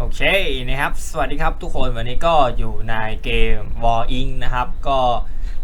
โอเคนะครับ สวัสดีครับทุกคนวันนี้ก็อยู่ในเกม War Inc นะครับ ก็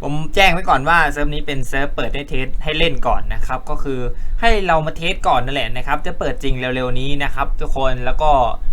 ผมแจ้งไว้ก่อนว่าเซิร์ฟนี้เป็นเซิร์ฟเปิดให้เทสให้เล่นก่อนนะครับ ก็คือให้เรามาเทสก่อนนั่นแหละนะครับ จะเปิดจริงเร็วๆนี้นะครับ ทุกคนแล้วก็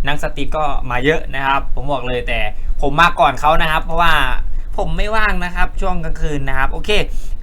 นักสติกก็มาเยอะนะครับ ผมบอกเลยแต่ผมมาก่อนเขานะครับ เพราะว่าผมไม่ว่างนะครับ ช่วงกลางคืนนะครับ โอเค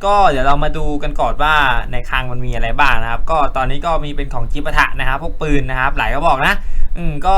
ก็เดี๋ยวเรามาดูกันก่อนว่าในคลังมันมีอะไรบ้างนะครับ ก็ตอนนี้ก็มีเป็นของจิปะทะนะครับพวกปืนนะครับ หลายก็บอกนะ อืมก็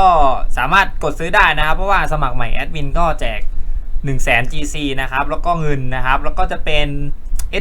สามารถกดซื้อได้นะครับ เพราะว่าสมัครใหม่แอดมินก็แจก1 0 0 0 0แสน GC นะครับ แล้วก็เงินนะครับ แล้วก็จะเป็น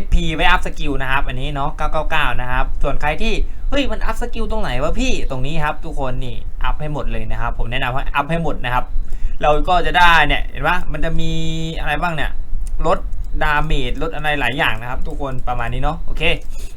SP ไว้อัพสกิลนะครับ อันนี้เนาะ 999 นะครับ ส่วนใครที่ เฮ้ย มันอัพสกิลตรงไหนวะพี่ ตรงนี้ครับ ทุกคนนี่ อัพให้หมดเลยนะครับ ผมแนะนำให้อัพให้หมดนะครับ เราก็จะได้เนี่ย เห็นปะมันจะมีอะไรบ้างเนี่ย ลด ดาเมจลดอะไรหลายอย่างนะครับ ทุกคนประมาณนี้เนาะโอเค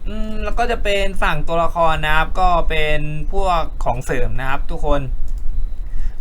อืมแล้วก็จะเป็นฝั่งตัวละครนะครับ ก็เป็นพวกของเสริมนะครับ ทุกคน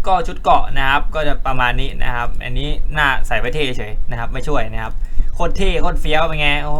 ก็ชุดเกาะนะครับ ก็จะประมาณนี้นะครับ อันนี้หน้าใส่ไว้เท่เฉยนะครับ ไม่ช่วยนะครับโคตรเท่โคตรเฟี้ยวเป็นไงโอ้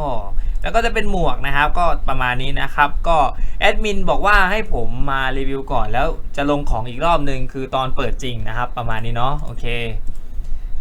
แล้วก็จะเป็นหมวกนะครับ ก็ประมาณนี้นะครับ ก็แอดมินบอกว่าให้ผมมารีวิวก่อนแล้วจะลงของอีกรอบหนึ่งคือตอนเปิดจริงนะครับ ประมาณนี้เนาะโอเค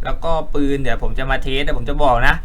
แล้วก็ปืนเดี๋ยวผมจะมาเทสแต่ผมจะบอกนะ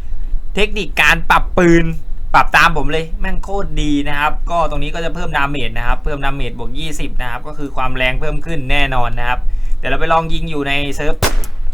เทคนิคการปรับปืน ปรับตามผมเลยแม่งโคตรดีนะครับ ก็ตรงนี้ก็จะเพิ่มดาเมจนะครับ เพิ่มดาเมจบวก 20 นะครับ ก็คือความแรงเพิ่มขึ้นแน่นอนนะครับ เดี๋ยวเราไปลองยิงอยู่ในเซิร์ฟ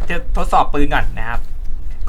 จะทดสอบปืนก่อนนะครับ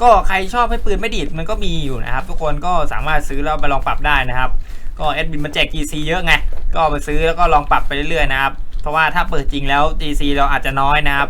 ก็ใครชอบให้ปืนไม่ดีดมันก็มีอยู่นะครับ ทุกคนก็สามารถซื้อแล้วไปลองปรับได้นะครับ ก็แอดมินมันแจก GC เยอะไง ก็ไปซื้อแล้วก็ลองปรับไปเรื่อยๆนะครับ เพราะว่าถ้าเปิดจริงแล้ว GC เราอาจจะน้อยนะครับ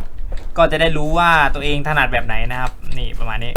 ก็จะได้รู้ว่าตัวเองถนัดแบบไหนนะครับ นี่ประมาณนี้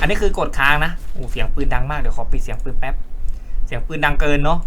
อันนี้คือกดค้างนะโอ้เสียงปืนดังมากเดี๋ยวขอปิดเสียงปืนแป๊บ เสียงปืนดังเกินเนาะ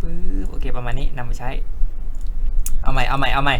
ปึ๊บโอเคประมาณนี้นำไปใช้ เอาใหม่เอาใหม่เอาใหม่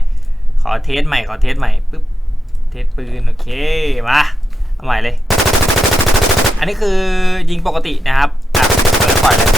ขอเทสใหม่ขอเทสใหม่ปึ๊บเทสปืนโอเคมาเอาใหม่เลย อันนี้คือยิงปกตินะครับอะเปิดปล่อยเลย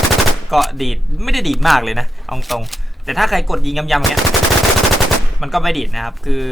ก็ดีดไม่ได้ดีดมากเลยนะเอาตรง แต่ถ้าใครกดยิงยำๆอย่างเงี้ย มันก็ไม่ดีดนะครับ คือ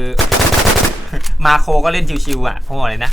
มาโคก็เล่นชิวๆอะผมบอกเลยนะ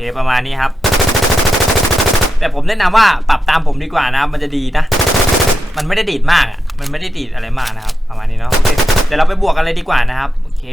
เคประมาณนี้ครับ แต่ผมแนะนำว่าปรับตามผมดีกว่านะครับ มันจะดีนะ มันไม่ได้ดีดมากอะ มันไม่ได้ดีดอะไรมากนะครับ ประมาณนี้เนาะ โอเค เดี๋ยวเราไปบวกกันเลยดีกว่านะครับ โอเค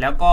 แล้วก็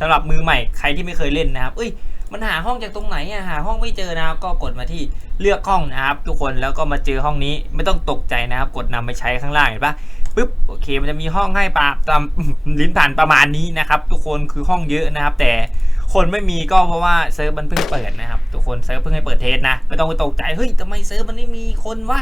สำหรับมือใหม่ใครที่ไม่เคยเล่นนะครับ เอ้ย มันหาห้องจากตรงไหนอะ หาห้องไม่เจอนะครับ ก็กดมาที่เลือกห้องนะครับ ทุกคน แล้วก็มาเจอห้องนี้ ไม่ต้องตกใจนะครับ กดนำไปใช้ข้างล่างเห็นปะปึ๊บโอเคมันจะมีห้องให้ปาตามลิ้นผ่านประมาณนี้นะครับ ทุกคนคือห้องเยอะนะครับ แต่ คนไม่มีก็เพราะว่าเซิร์ฟมันเพิ่งเปิดนะครับ ทุกคนเซิร์ฟเพิ่งให้เปิดเทสนะไม่ต้องไปตกใจเฮ้ยทำไมเซิร์ฟมันไม่มีคนวะ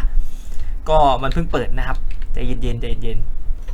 ก็มันเพิ่งเปิดนะครับใจเย็นๆใจเย็น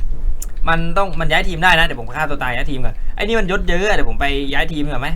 ๆมันต้องมันย้ายทีมได้นะเดี๋ยวผมฆ่าตัวตายย้ายทีมก่อนไอ้นี่มันยศเยอะเดี๋ยวผมไปย้ายทีมก่อนไหม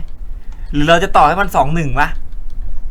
หรือเราจะต่อให้มันสองหนึ่งวะ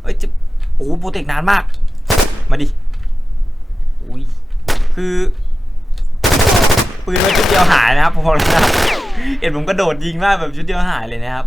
เอ้ยจะโอ้โหโปรเทคนานมาก มาดิอุ้ยคือปืนมันชุดเดียวหายนะครับผมบอกเลยนะเห็นผมกระโดดยิงมากแบบชุดเดียวหายเลยนะครับ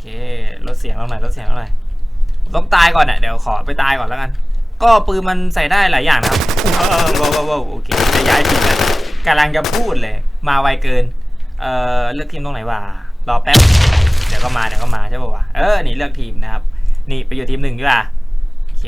เคลดเสียงเราหน่อยลดเสียงเราหน่อยต้องตายก่อนอะเดี๋ยวขอไปตายก่อนแล้วกัน ก็ปืนมันใส่ได้หลายอย่างนะครับเออว้าวว้าวว้าวโอเคจะย้ายทีมแล้วกำลังจะพูดเลย มาไวเกิน เอ่อเลือกทีมตรงไหนวะรอแป๊บเดี๋ยวก็มาเดี๋ยวก็มาใช่ป่าวะเออนี่เลือกทีมนะครับ นี่ไปอยู่ทีมหนึ่งดีกว่าโอเค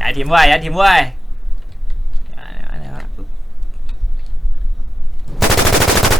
ย้ายทีมไว้ย้ายทีมไว้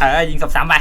เออยิงสับสามไป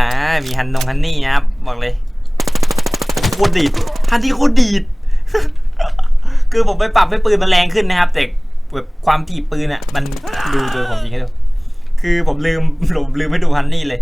อ่า มีฮันนงฮันนี่นะครับ บอกเลย โคตรดีด ฮันที่โคตรดีด คือผมไปปรับให้ปืนมันแรงขึ้นนะครับ แต่แบบความถี่ปืนอะ มันดูดูผมยิงให้ดู คือผมลืมผมลืมให้ดูฮันนี่เลย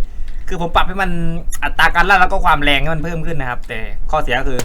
คือผมปรับให้มันอัตราการลั่นแล้วก็ความแรงให้มันเพิ่มขึ้นนะครับ แต่ข้อเสียก็คือ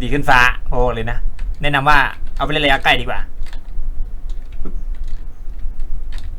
ดีขึ้นฟ้าโอ้เลยนะ แนะนำว่าเอาไปเล่นระยะใกล้ดีกว่าปึ๊บ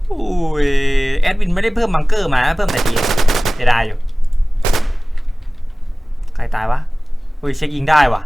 โอ้ยแอดวินไม่ได้เพิ่มบังเกอร์มา เพิ่มแต่ที จะได้อยู่ ใครตายวะเฮ้ยเช็คยิงได้ว่ะ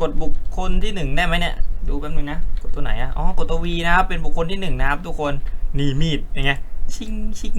กดบุคคลที่หนึ่งได้ไหมเนี่ย ดูแป๊บนึงนะ กดตัวไหนอะอ๋อ กดตัววีนะครับ เป็นบุคคลที่หนึ่งนะครับทุกคน นี่มีดยังไงชิงชิง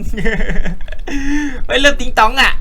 ไปเริ่มติ้งต้องอะ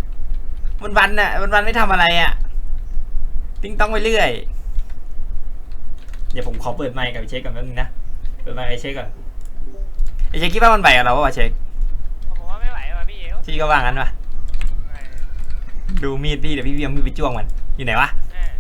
วันวันอะวันวันไม่ทำอะไรอะติ้งต้องไปเรื่อย เดี๋ยวผมขอเปิดไมค์กับไอเช็คก่อนแป๊บนึงนะ เปิดไมค์ไอเช็คก่อนไอเช็คคิดว่ามันไหวกับเราปะวะเช็ค ผมว่าไม่ไหวว่ะ พี่เอ๋พี่ก็ว่างั้นปะดูมีดพี่เดี๋ยวพี่เวียงมีดไปจ้วงมัน อยู่ไหนวะเออ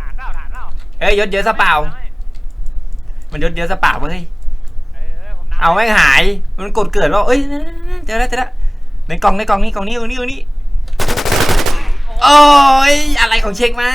ฐานเปล่าฐานเปล่าเอ้ยยศเยอะซะเปล่า มันเดี๋ยวเดี๋ยวสปาร์กเว้ย เออผมนับเอาแม่งหาย มันกดเกิดว่า เอ้ยนั่นๆๆเจอแล้วเจอแล้วในกล่องในกล่องนี้กล่องนี้กล่องนี้กล่องนี้ โอ้ยอะไรของเช็คมา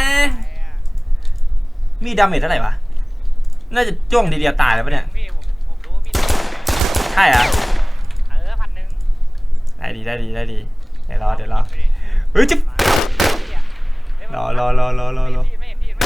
มีดาเมจเท่าไหร่วะ น่าจะจ้วงทีเดียวตายแล้วปะเนี่ย พี่ผมผมรู้มีใช่เหรอเออพันหนึ่ง ได้ดีได้ดีได้ดีเดี๋ยวรอเดี๋ยวรอเฮ้ยจิ๊บรอรอรอรอรอรอพี่ไม่พี่ไม่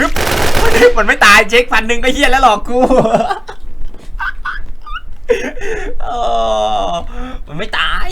ปึ๊บมันไม่ตายเช็คพันหนึ่งก็เฮี้ยแล้วหลอกกูโอ้มันไม่ตาย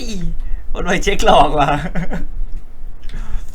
มันไปเช็คหลอกว่ะ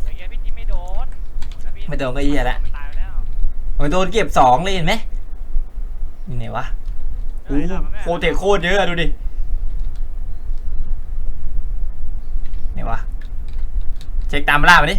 อย่างเงี้ยพี่จิ๊บไม่โดนแล้วพี่ไม่โดนก็เหี้ยละมันตายไปแล้วมันโดนเก็บสองเลยเห็นไหมนี่ไหนวะเอโอ้อเออมันไม่โคตรเตะโคตรเยอะอะดูดิ ไหนวะเช็คตามล่ามาดิ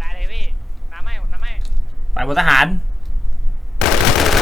ได้เลยพี่น้ำไหม่น้ำไหม่ไปบนทหาร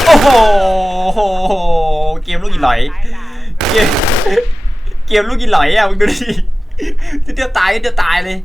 โอ้โหโหเกมลูกกี่หลอยตายด่าเกมเกมลูกกี่หลอยอะมึงดูดิจะเดียวตายจะเดียวตายเลย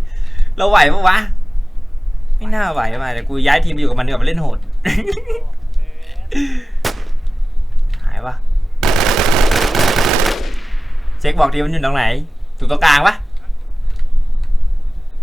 เราไหวปะวะไม่น่าไหวมาแต่กูย้ายทีมไปอยู่กับมันเดี๋ยวามันเล่นโหดเออหายปะเช็คบอกทีมันอยู่ตรงไหนถูกตรงกลางปะ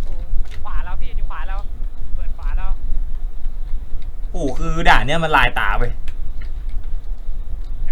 โอ้มันอยู่ขวาเราพี่อยู่ขวาเราเปิดขวาเรา โอ้โหคือด่านเนี้ยมันลายตาไป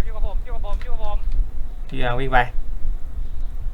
อยู่กับผมอยู่กับผมอยู่กับผมพี่กำลังวิ่งไป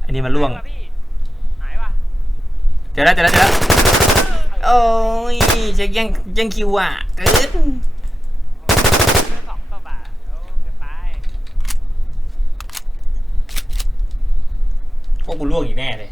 อันนี้มันล่วง หายปะพี่หายป่ะเจอแล้วเจอแล้วเจอแล้วโอ้ยเช็คยังยังคิวอะเกินเรื่องสองต่อบาทโอ้เกินไปพวกกูล่วงอีกแน่เลย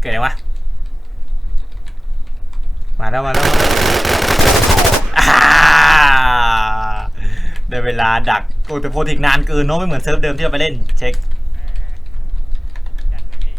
เกิดอะไรวะ มาแล้วมาแล้วมาแล้วอ่า ได้เวลาดักโอ้แต่โปรติกนานเกินเนาะไม่เหมือนเซิร์ฟเดิมที่เราไปเล่นเช็คเออจัดเลยพี่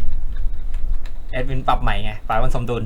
แอดมินปรับใหม่ไงปรับมันสมดุล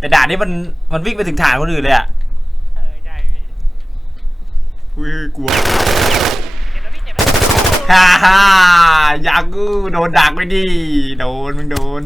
แต่ด่านนี้มันมันวิ่งไปถึงฐานคนอื่นเลยอะเออใช่พี่อุ้ยกลัวเจ็บแล้วพี่เจ็บแล้วฮ่าฮ่าอยากกูโดนดักไปดิโดนมึงโดน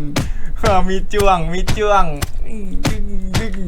เฮ้อมีจ้วงมีจ้วงดึง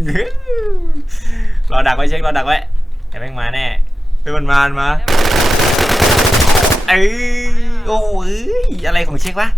ดึงรอดักไว้เช็ครอดักไว้แต่แม่งมาแน่ เฮ้ยมันมานมาเอ้ยโอ้ยอะไรของเช็ควะ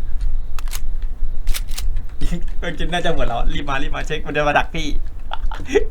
เออกินน่าจะหมดแล้วรีบมารีบมาเช็คมันเดินมาดักพี่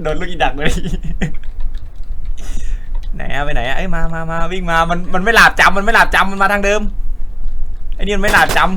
โดนลูกอีดักเลยไหนอะไปไหนอะเอ้ยมามามาวิ่งมามันมันไม่หลาบจำมันไม่หลาบจำมันมาทางเดิมไอ้นี่มันไม่หลาบจ้ำ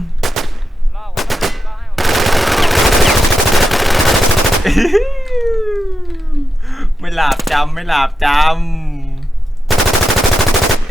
ไม่หลาบจำไม่หลาบจำ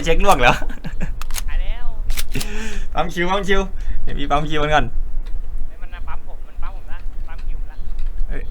เช็คลวกเหรอหายแล้วปั๊มคิวปั๊มคิวเดี๋ยวพี่ปั๊มคิวมันก่อนเฮ้ยมันนะปั๊มผมมันปั๊มผมละปั๊มคิวผมละเอ้ย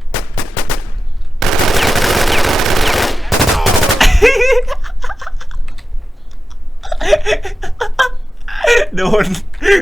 โดน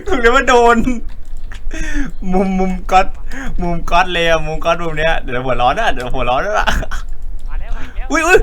คุณเรียกว่าโดน มุมมุมก๊อตมุมก๊อตเลยอะมุมก๊อตมุมเนี้ยเดี๋ยวหัวร้อนอะเดี๋ยวหัวร้อนด้วยอะมาแล้วมาแล้ว อุ้ยอุ้ย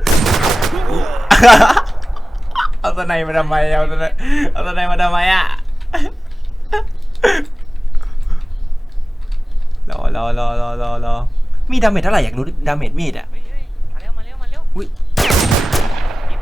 เอาตะไนมาทำไมเอาตะไนเอาตะไนมาทำไมอะรอรอรอรอรอรอมีดาเมจเท่าไหร่อยากรู้ดาเมจมีดอะเฮ้ยเฮ้ยมาแล้วมาแล้วมาแล้วอุ้ยเจ็บ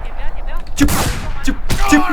เจ็บแล้วเจ็บแล้วจุ๊บจุ๊บจุ๊บ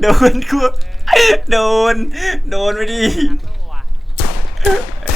โดนกูโดน โดนไปดิทั้งตัว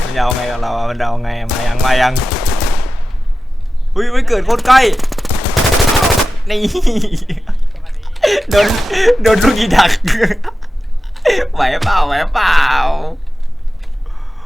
มันยาวไงกับเราอะมันเดาไงอะมายังมายังอุ้ยไม่เกิดโคตรใกล้ นี่โดนโดนลูกอีดักไหวเปล่าไหวเปล่า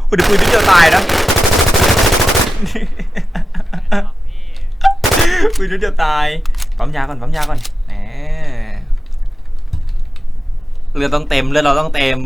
โอ้ยเดี๋ยวปืนนิดเดียวตายนะพี่ปืนนิดเดียวตายปั๊มยาก่อนปั๊มยาก่อนแหมเลือดต้องเต็มเลือดเราต้องเต็ม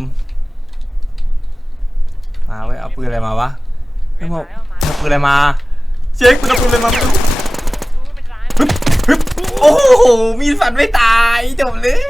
มาเว้ยเอาปืนอะไรมาวะไม่บอกแล้วมาเอาปืนอะไรมา เช็คคุณเอาปืนอะไรมาไม่รู้ ดูเป็นร้าย ฮึบฮึบ โอ้โห มีดฟันไม่ตายจบเลย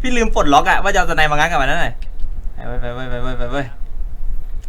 พี่ลืมปลดล็อกอะว่าจะเอาสไนมางัดกับมันนั่นหน่อยไปไปไปไปไปไปไป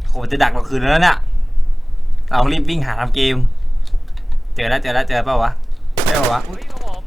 โหจะดักเราคืนแล้วเนี่ยเราต้องรีบวิ่งหาทำเกม เจอแล้วเจอแล้วเจอเปล่าวะได้เปล่าวะอุ๊ยเฮ้ยกับผม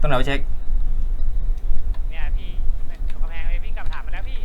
ต้องไหนไปเช็คเนี่ยพี่ตรงกำแพงเลยพี่กลับถามมาแล้วพี่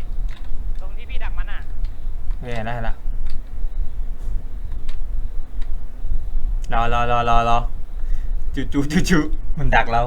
ตรงที่พี่ดักมันอะเฮ้ยเห็นแล้วเห็นแล้ว รอรอรอรอรอจูจูจูจูมันดักเรา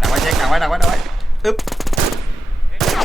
ดักไว้เช็คดักไว้ดักไว้ดักไว้อึ๊บเฮ้ย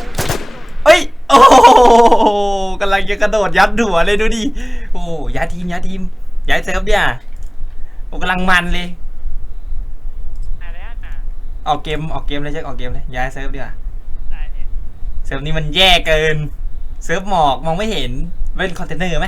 เอ้ย โอ้โหกำลังจะกระโดดยัดหัวเลยดูดิ โอ้ย้ายทีมย้ายทีมย้ายเซิร์ฟเนี่ยโอ้กำลังมันเลยไหนแล้วน่ะออกเกมออกเกมเลยเช็คออกเกมเลยย้ายเซิร์ฟดีกว่าไหนเนี่ยเซิร์ฟนี้มันแย่เกิน เซิร์ฟหมอกมองไม่เห็นเล่นคอนเทนเนอร์ไหม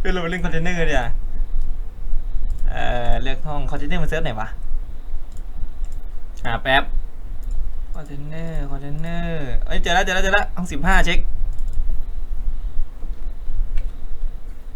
เล่นเราเล่นคอนเทนเนอร์ดีกว่าเอ่อเลือกห้องคอนเทนเนอร์มันเซิร์ฟไหนวะอ่าแป๊บคอนเทนเนอร์คอนเทนเนอร์เอ้ยเจอแล้วเจอแล้วเจอแล้วห้องสิบห้าเช็ค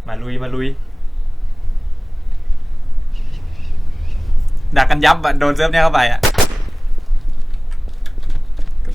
มาลุยมาลุยดักกันยับอะโดนเซิร์ฟเนี่ยเข้าไปอะ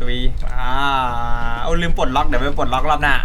กระตุยอ่าเอาลืมปลดล็อกเดี๋ยวไปปลดล็อกรอบหน้า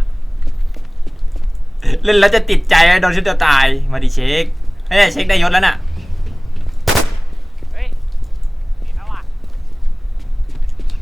เล่นแล้วจะติดใจไหมโดนชุดเดียวตาย มาดิเช็คเฮ้ยเช็คได้ยศแล้วน่ะเฮ้ยนี่แล้วอะ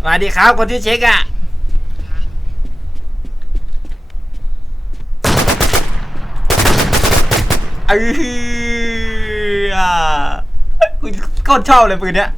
มาดิครับคนที่อเช็คอะเออกูโคตรชอบเลยปืนเนี้ย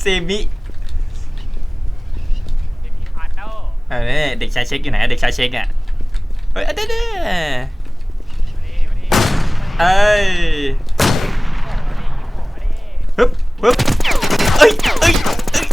เซมิ เดี๋ยวมีพาร์ท เออเด็กชายเช็คอยู่ไหนเด็กชายเช็คเนี่ยเฮ้ยเด้เด้มาดิมาดิเอ้ยฮึบฮึบเอ้ยเอ้ยเอ้ย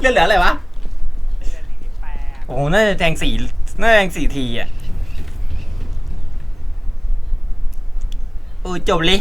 เลือดเหลืออะไรวะโอ้โหน่าจะแทงสี่น่าจะแทงสี่ทีอะโอ้จบเลย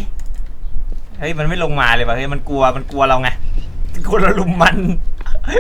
เฮ้ยมันไม่ลงมาเลยว่ะเฮ้ยมันกลัวมันกลัวเราไงมันกลัวเราลุมมัน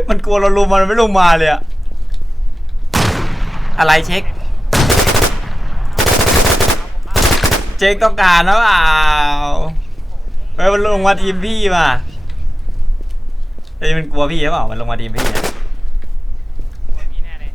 มันกลัวเราลุมมันมันไม่ลงมาเลยอะอะไรเช็ค เช็คต้องการนะเปล่าเฮ้ยมันลงมาทีมพี่มาเฮ้ยมันกลัวพี่หรือเปล่ามันลงมาทีมพี่อะกลัวพี่แน่เลย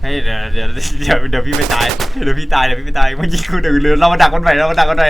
เฮ้ยเดี๋ยวเดี๋ยวเดี๋ยวเดี๋ยวพี่ไม่ตายเดี๋ยวพี่ตายเดี๋ยวพี่ไม่ตายเมื่อกี้กูเดือดเรือเรามาดักมันไปเรามาดักมันไป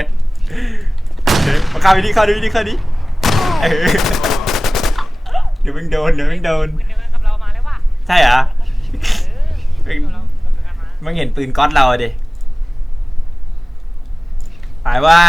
เฮ้ยมาเข้าไปที่เข้าดิที่เข้าดิ เออเดี๋ยวมึงโดนเดี๋ยวมึงโดนปืนเดียวกันกับเรามาแล้วว่ะใช่เหรอ เออปืน เราปืนเดียวกันมามึงเห็นปืนก๊อตเราอะดิไปว่า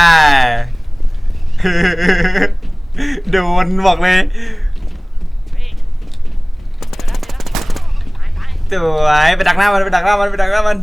โดนบอกเลยเฮ้ยเจอแล้วเจอแล้วตายตายสวยไปดักหน้ามันไปดักหน้ามันไปดักหน้ามัน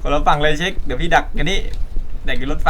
คนละฝั่งเลยเช็คเดี๋ยวพี่ดักกันนี่ดักอยู่รถไฟ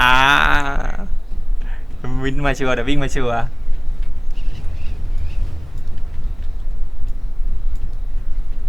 อ่า วิ่งมาชัวร์เดี๋ยววิ่งมาชัวร์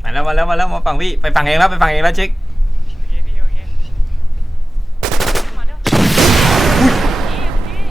มาแล้วมาแล้วมาแล้วมาฝั่งพี่ไปฝั่งเองแล้วไปฝั่งเองแล้วเช็คโอเคพี่โอเคมาเร็ว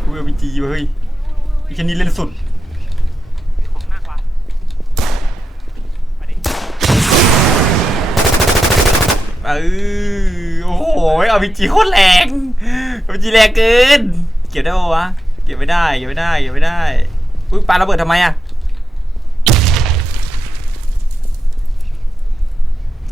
อุ้ยเอาพีจีเฮ้ยไอ้แค่นี้เล่นสุดของหนักว่ะมาดิเออโอ้โหเอาพีจีโคตรแรงเอาพีจีแรงเกินเก็บได้ปะวะ เก็บไม่ได้เก็บไม่ได้เก็บไม่ได้อุ้ยปาระเบิดทำไมอะ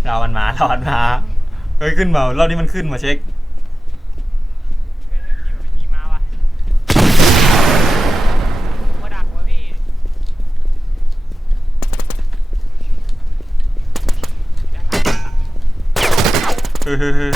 รอมันมารอมันมาเฮ้ยขึ้นมารอบนี้มันขึ้นมาเช็คเฮ้ยเฮ้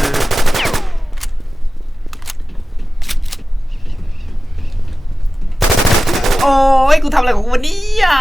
ยเฮ้ยกูทำอะไรของกูวันนี้อะ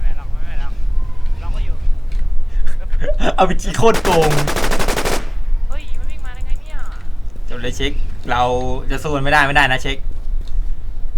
ไม่เป็นไรหรอกไม่เป็นไรหรอกเราก็อยู่ เอาพีจีโคตรโกงเฮ้ยมันวิ่งมาได้ไงเนี่ยจบเลยเช็ค เราจะสู้มันไม่ได้ไม่ได้นะเช็ค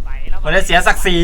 ไปเรามันจะเสียศักดิ์ศรี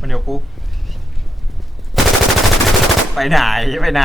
มันเดี๋ยวกู ไปไหน ไปไหน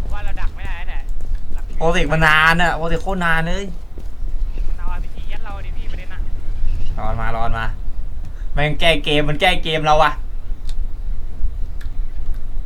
ผมว่าเราดักไม่ได้แน่ดัก โปรเจกต์มานานอะโปรเจกต์โคตรนานเลยมันเอาอาร์พีจียัดเราดิพี่ประเด็นน่ะร้อนมาร้อนมาแม่งแก้เกมมันแก้เกมเราอะ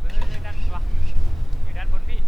เฮ้ยเฮ้ยด้านบนวะอยู่ด้านบนพี่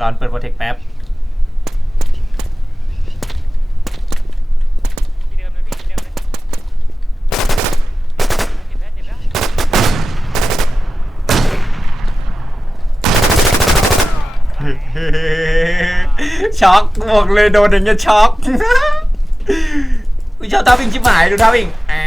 ร้อนเปิดโปรเทคแป๊บ ที่เดิมเลยพี่ที่เดิมเลยเจ็บแล้วเจ็บแล้ว เฮ้ยเฮ้ย ช็อกบอกเลยโดนอย่างเงี้ยช็อกอุ้ยชอบท้าวิ่งชิบหายดูท้าวิ่งแอะ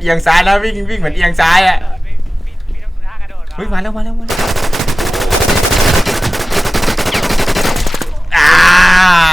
เอียงซ้ายนะวิ่งวิ่งเหมือนเอียงซ้ายอะเฮ้ยมาแล้วมาแล้วมาแล้วอ่า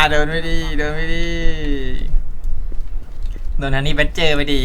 เดินไม่ดีเดินไม่ดีโดนทันนี่เบนเจอไปดี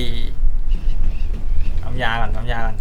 ปั๊มยาก่อนปั๊มยาก่อน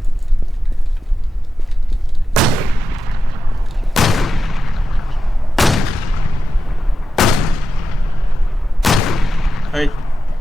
เฮ้ย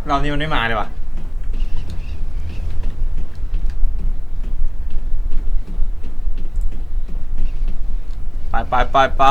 รอบนี้มันไม่มาเลยว่ะไปไปไปไป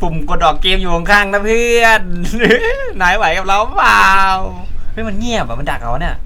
ปุ่มกดออกเกมอยู่ข้างๆนะเพื่อนนายไหวกับเราเปล่าเฮ้ยมันเงียบอะมันดักเอาเนี่ย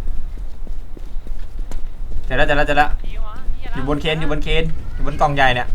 เจอแล้วเจอแล้วเจอแล้วดีวะอยู่บนเคนอยู่บนเคนอยู่บนกล่องใหญ่เนี่ย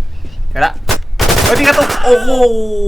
เจอแล้วเฮ้ยพี่กระตุกโอ้โห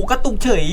กระตุกเฉย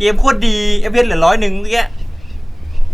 เกมโคตรดีเอฟเเหลือร้อยหนึ่งเมื่อกี้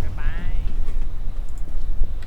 เกินไป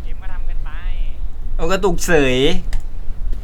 ทีมก็ทำเกินไปโอ้กระตุกเฉย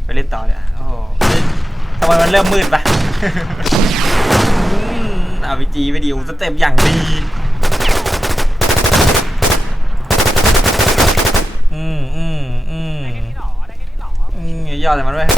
ไปเล่นต่อเลยอะโอ้โหเฮ้ยทำไมมันเริ่มมืดปะ อาวีจีไปดีโอ้สเต็ปอย่างดี อืมอืมอืมได้แค่นี้หรอได้แค่นี้หรออืมยอดเลยมันไว้ย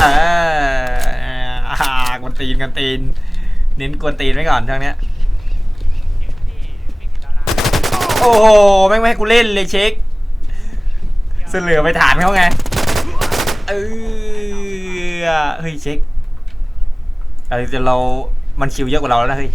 เอออ่ากวนตีนกวนตีน เน้นกวนตีนไว้ก่อนช่วงเนี้ยเอ็กซ์ที่วิ่งถึงแล้วนะโอ้โหแม่งไม่ให้กูเล่นเลยเช็คเสลือไปฐานเขาไงเออเฮ้ยเช็คเราจะเรา มันคิวเยอะกว่าเราแล้วนะเฮ้ย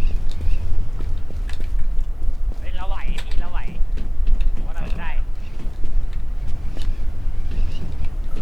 เฮ้ยเราไหวพี่เราไหวผมว่าเราได้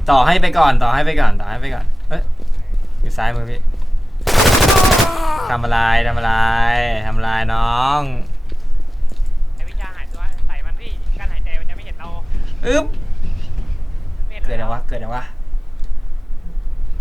ต่อให้ไปก่อน ต่อให้ไปก่อน ต่อให้ไปก่อน เอ้ยอยู่ซ้ายมือพี่ ทำอะไรทำอะไรทำอะไรน้องไอ้วิชาหายตัวใส่มันพี่การหายใจมันจะไม่เห็นเราอึ๊บไม่ห็นเกิดอะไรราวะเกิดอะไรวะ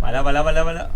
มาแล้วมาแล้วมาแล้วมาแล้ว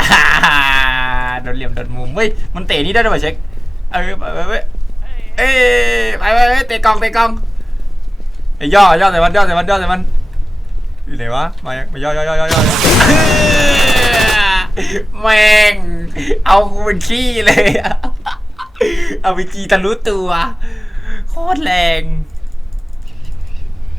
อ่าโดนเหลี่ยมโดนมุมเฮ้ยมันเตะนี่ได้ด้วยวะเช็คเออไปไปไปเอ้ยเอ้ยไปไปไปเตะกองเตะกองไอ้ย่อย่อใส่มันย่อใส่มันย่อใส่มัน อยู่ไหนวะ มามาย่อย่อย่อย่อย่อแม่ง เอากูเป็นขี้เลยอะเอาไปจีทะลุตัวโคตรแรง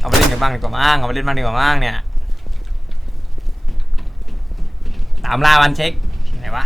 เอาไปเล่นกันบ้างดีกว่ามั้งเอาไปเล่นบ้างดีกว่ามั้งเนี่ย ตามล่ามันเช็คไหนวะ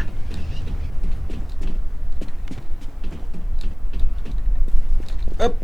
อึ๊บ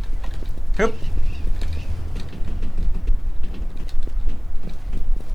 ฮึบ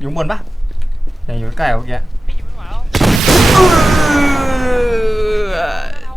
อยู่ข้างบนปะไหนอยู่ใกล้ๆเมื่อกี้พี่อยู่ไม่ไหวแล้ว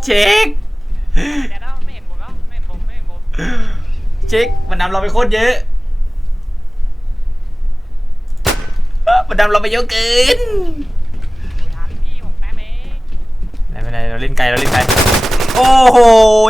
เช็คแต่ถ้าไม่เห็นผมแล้วไม่เห็นผมไม่เห็นผมเช็ค มันนำเราไปโคตรเยอะ มันนำเราไปเยอะเกินดูทันพี่ผมแป๊บเองไม่เป็นไรเราเล่นไกลเราเล่นไกล โอ้โห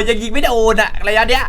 ยังยิงไม่โดนอะระยะเนี้ย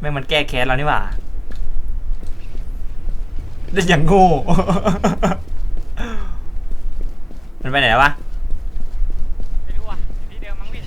แม่งมันแก้แค้นเรานี่หว่า ได้อย่างโง่ มันไปไหนแล้ววะ ไม่รู้อะอยู่ที่เดิมมั้งพี่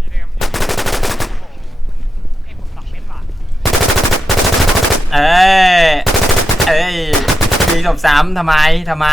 ที่เดิมอยู่ที่เดิมโอ้โหให้ผมสองเม็ดว่ะเอ้ย เอ้ยยิงศพซ้ำทำไมทำไม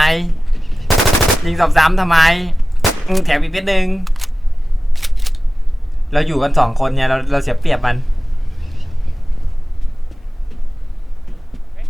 ยิงศพซ้ำทำไมอืมแถมอีกเม็ดหนึ่งเราอยู่กันสองคนเนี่ยเราเราเสียเปรียบมัน เฮ้ย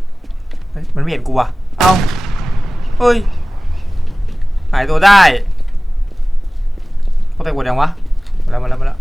มันไม่เห็นกูอะเอาเฮ้ย หายตัวได้เขาไปกดยังวะ มาแล้วมาแล้วมาแล้ว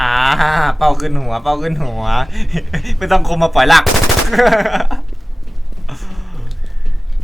อ่าเป้าขึ้นหัว เป้าขึ้นหัว ไม่ต้องคมมาปล่อยหลัก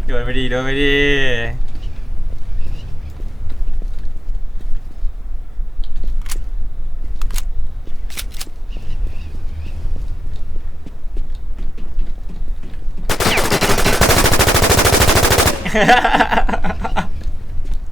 โดนไปดีโดนไปดี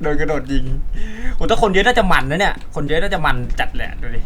โดนกระโดดยิงโอ้ถ้าคนเยอะน่าจะมันนะเนี่ย คนเยอะน่าจะมันจัดแหละดูดิ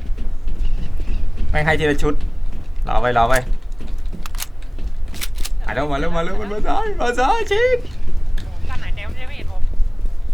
ไม่งให้ทีละชุด รอไปรอไปมาแล้วมาแล้วมาแล้วมันมาซ้ายมาซ้ายชิคผมกั้นหายใจมันจะไม่เห็นผม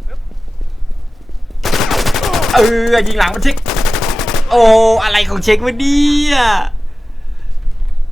ปึ๊บเออยิงหลังมันเช็คโอ้อะไรของเช็ควะเนี่ย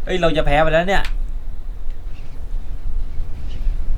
เฮ้ยเราจะแพ้ไปแล้วเนี่ย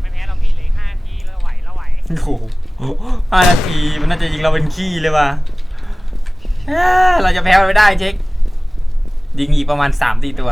ไม่แพ้เราพี่เหลืออกห้านาทีเราไหวเราไหว โอ้โหห้านาทีมันน่าจะยิงเราเป็นขี้เลยว่ะเราจะแพ้มันไม่ได้เช็ค ยิงอีกประมาณสามตีตัว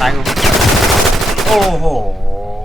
ตายกูโอ้โห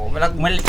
ไม่รักไม่เล่น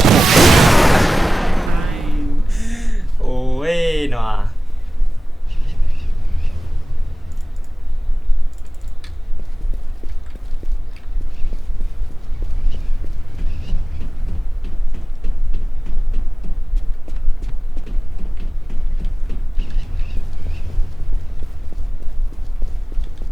โอ้ยหนอ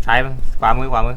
ใช้มั้งข วามือขวามือ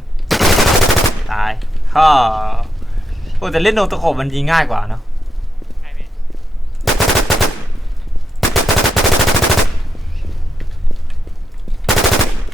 ตายข้อโอ้แต่เล่นโนโตโขบมันยิงง่ายกว่าเนาะใครพี่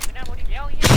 ไม่น่าพูดอีกแล้วเหี้ย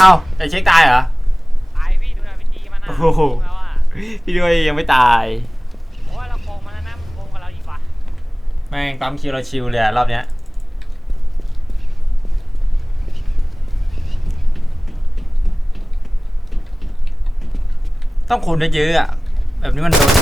เอ้าแต่เช็คตายเหรอ ตายพี่ดูนาวิจีมันนะโอ้โห แล้วอะพี่ด้วยยังไม่ตายโอ้ยเราโกงมันแล้วนะมันโกงกับเราอีกว่ะแม่งปั๊มคิวเราชิวเลยอะรอบเนี้ย ต้องคูณเยอะๆอะแบบนี้มันโดน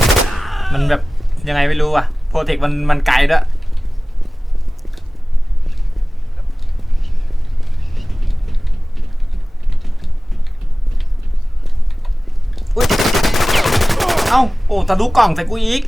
มันแบบยังไงไม่รู้อะโปรเทคมันมันไกลด้วยอุ้ยเอ้าโอ้ทะลุกล่องใส่กูอีก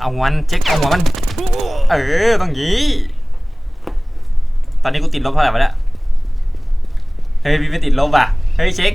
เอาวันเช็คเอาหัวมัน เออต้องงี้ ตอนนี้กูติดลบเท่าไหร่วะเนี่ย ฮ้ยพี่ไม่ติดลบอะ เฮ้ยเช็ค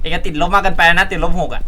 เอกติดลบมากเกันไปนะ ติดลบหกอะ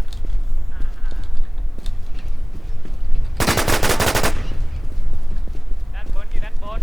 ด้านบนอยู่ด้านบน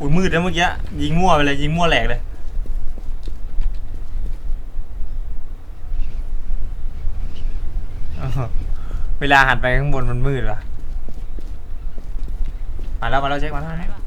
อุ้ยมืดแล้วเมื่อกี้ ยิงมั่วไปเลย ยิงมั่วแหลกเลยเวลาหันไปข้างบนมันมืดว่ะมาแล้วมาแล้วเช็คมาแล้วหายมาแล้วว่ะมันหายว่ะ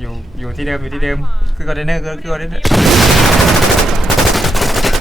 อยู่อยู่ที่เดิมอยู่ที่เดิมคือคอนเทนเนอร์คือคือคอนเทนเนอร์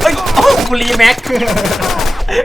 เฮ้ยโอ้โหกูรีแม็ก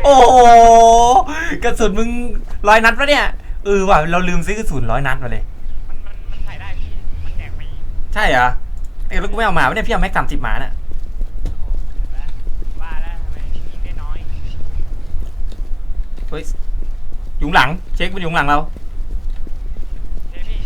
โอ้โหกระสุนมึงร้อยนัดปะเนี่ยเออว่ะเราลืมซื้อกระสุนร้อยนัดมาเลย มันมันมันใส่ได้พี่ มันแจกฟรีใช่เหรอเอ้ยแล้วกูไม่เอามาไม่ได้พี่เอาแม็กสามสิบมาน่ะโอ้โหแล้วว่าแล้วทำไมยิงได้น้อย เฮ้ยอยู่ข้างหลังเช็คมันอยู่ข้างหลังเรา เดี๋ยวพี่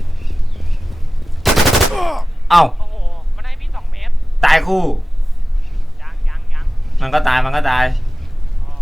เอ้าโอ้โห มันให้พี่สองเมตร ตายคู่ ยังยังยังมันมันก็ตายมันก็ตาย อ๋อ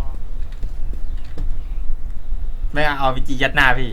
ไม่เอาวิจียัดหน้าพี่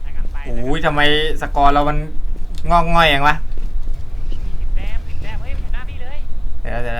ใส่กันไปโอ้ยทำไมสกอร์เรามันงอกง่อยอย่างวะสิบแต้มสิบแต้มเฮ้ยอยู่หน้าพี่เลยเดี๋ยวเดี๋ยว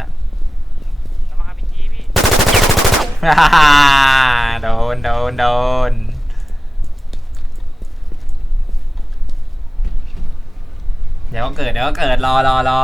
ระวังอาพีจีพี่โดนโดนโดนเดี๋ยวก็เกิดเดี๋ยวก็เกิดรอรอรอ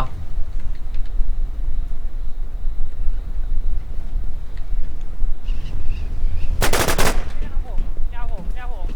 เจ้าผมเจ้าผมเจ้าผม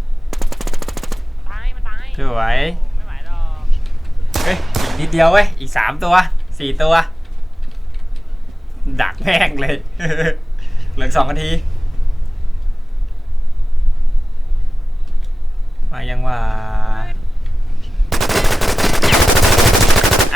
ตายมันตายสวยโอ้ไม่ไหวหรอกเฮ้ยอีกนิดเดียวเว้ยอีกสามตัวสี่ตัว ดักแม่งเลย เหลือสองนาทีมายังว่า อ่า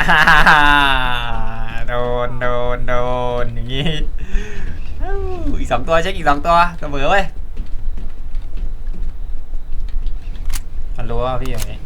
โดนโดนโดนอย่างงี้อู้อีกสองตัวเช็คอีกสองตัวเสมอเว้ยมันรู้ว่าพี่อย่างนี้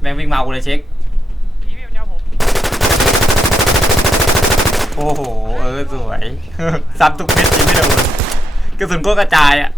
แม่งวิ่งมากูเลยเช็คพี่พี่มันเจ้าผมโอ้โห เออ สวย ซัดทุกเม็ดจริงไม่โดนกระสุนก็กระจายอะ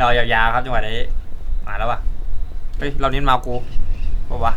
รอยาวๆครับจังหวะนี้มาแล้ววะเฮ้ยเรานี้มันมากูปะวะ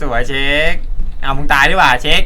สวยเช็คเอามึงตายดีกว่าเช็ค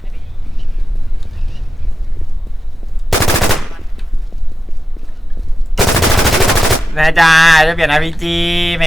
ไอ้พี่มันะจ๊ะจะเปลี่ยน RPG แหม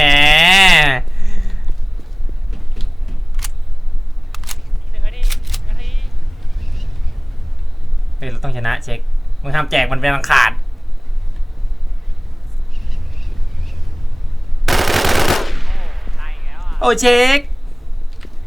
อีกหนึ่งนาทีหนึ่งนาทีเฮ้ยเราต้องชนะเช็ค มึงทำแจกมันเป็นอังขาด โอ้เช็ค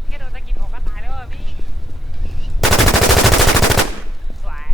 แค่โดนตะกินอกก็ตายแล้วอะพี่สวย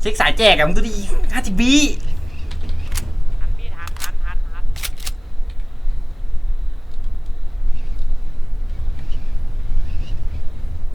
เช็คสายแจกอะมึงดูดิห้าสิบบีทันพี่ทันทันทันทัน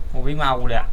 โอ้วิ่งมาเอากูเลยอะ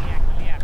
เรียกเรียก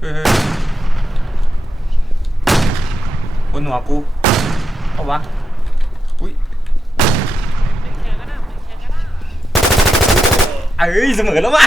เฮ้ยบน หัวกูเอาวะอุ้ยหนึ่งเชิงก็ได้หนึ่งเชิงก็ได้เอ้ยเสมอแล้ววะ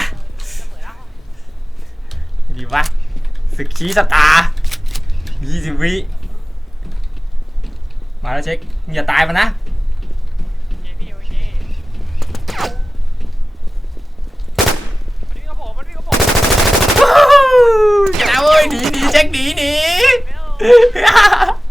เสมอแล้วดีวะศึกชี้สตาร์ยี่สิบวิมาแล้วเช็คมึงอย่าตายมันนะโอเคพี่โอเคมันวิ่งกับผมมันวิ่งกับผมชนะเว้ยหนีหนีเช็คหนีหนีเร็ว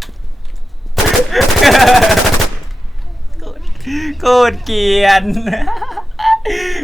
โคตรเกรียน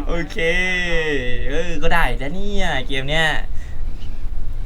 โอเค เออ ก็ได้แล้วเนี่ยเกมเนี้ย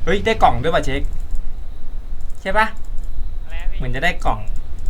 เฮ้ย ได้กล่องด้วยป่ะเช็ค ใช่ปะอะไรอะพี่เหมือนจะได้กล่อง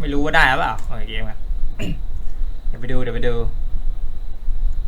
ไม่รู้ว่าได้หรือเปล่าของเกมอะ เดี๋ยวไปดู เดี๋ยวไปดู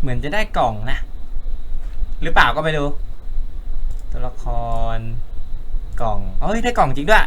เหมือนจะได้กล่องนะ หรือเปล่าก็ไม่รู้ ตัวละคร กล่องเฮ้ย ได้กล่องจริงด้วยกล่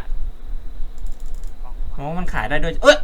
องอ๋อมันขายได้ด้วย เอ้ย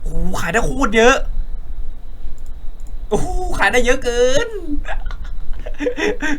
โอ้หขายได้โคตรเยอะ โอ้โหขายได้เยอะเกิน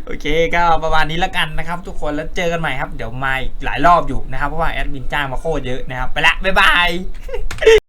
โอเคก็ประมาณนี้แล้วกันนะครับ ทุกคนแล้วเจอกันใหม่ครับ เดี๋ยวมาอีกหลายรอบอยู่นะครับ เพราะว่าแอดมินจ้างมาโคตรเยอะนะครับ ไปละ บ๊ายบาย